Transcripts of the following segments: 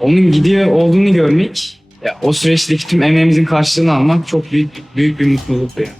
onun gidiyor olduğunu görmek, ya o süreçteki tüm emeğimizin karşılığını almak çok büyük büyük bir mutluluktu yani.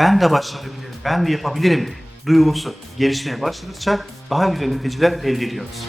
ben de başarabilirim, ben de yapabilirim duygusu gelişmeye başladıkça daha güzel neticeler elde ediyoruz.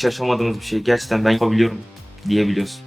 Hiç yaşamadığımız bir şeyi gerçekten ben yapabiliyorum diyebiliyorsun.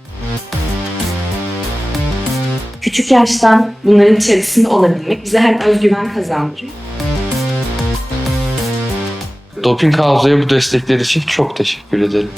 Küçük yaştan bunların içerisinde olabilmek bize hem özgüven kazandırıyor. Doping Havza'ya bu destekleri için çok teşekkür ederim.